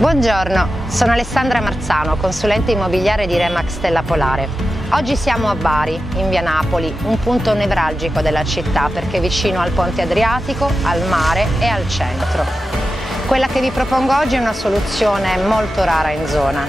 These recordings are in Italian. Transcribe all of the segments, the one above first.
Buongiorno, sono Alessandra Marzano, consulente immobiliare di Remax Stella Polare. Oggi siamo a Bari, in via Napoli, un punto nevralgico della città perché è vicino al ponte Adriatico, al mare e al centro. Quella che vi propongo oggi è una soluzione molto rara in zona.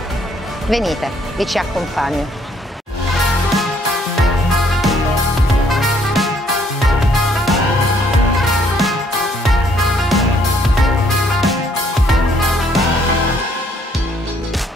Venite, vi ci accompagno.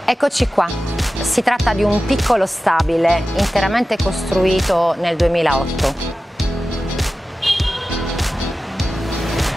Eccoci qua, si tratta di un piccolo stabile interamente costruito nel 2008.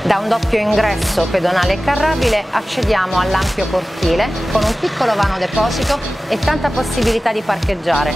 Da un doppio ingresso pedonale e carrabile accediamo all'ampio cortile con un piccolo vano deposito e tanta possibilità di parcheggiare.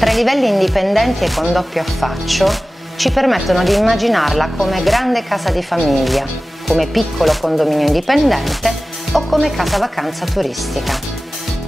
Tre livelli indipendenti e con doppio affaccio ci permettono di immaginarla come grande casa di famiglia, come piccolo condominio indipendente o come casa vacanza turistica.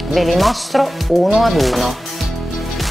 Ve li mostro uno ad uno.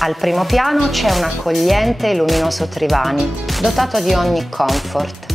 Al primo piano c'è un accogliente e luminoso Trivani, dotato di ogni comfort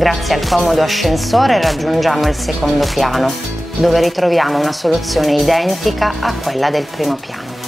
Grazie al comodo ascensore raggiungiamo il secondo piano, dove ritroviamo una soluzione identica a quella del primo piano.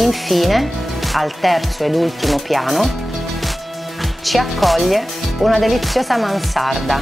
Infine, al terzo ed ultimo piano, ci accoglie una deliziosa mansarda,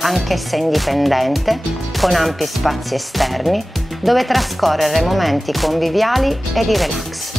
anch'essa indipendente, con ampi spazi esterni, dove trascorrere momenti conviviali e di relax.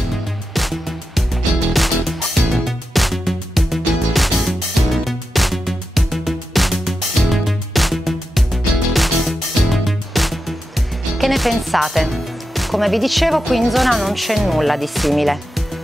Che ne pensate? Come vi dicevo qui in zona non c'è nulla di simile.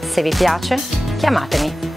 Se vi piace, chiamatemi.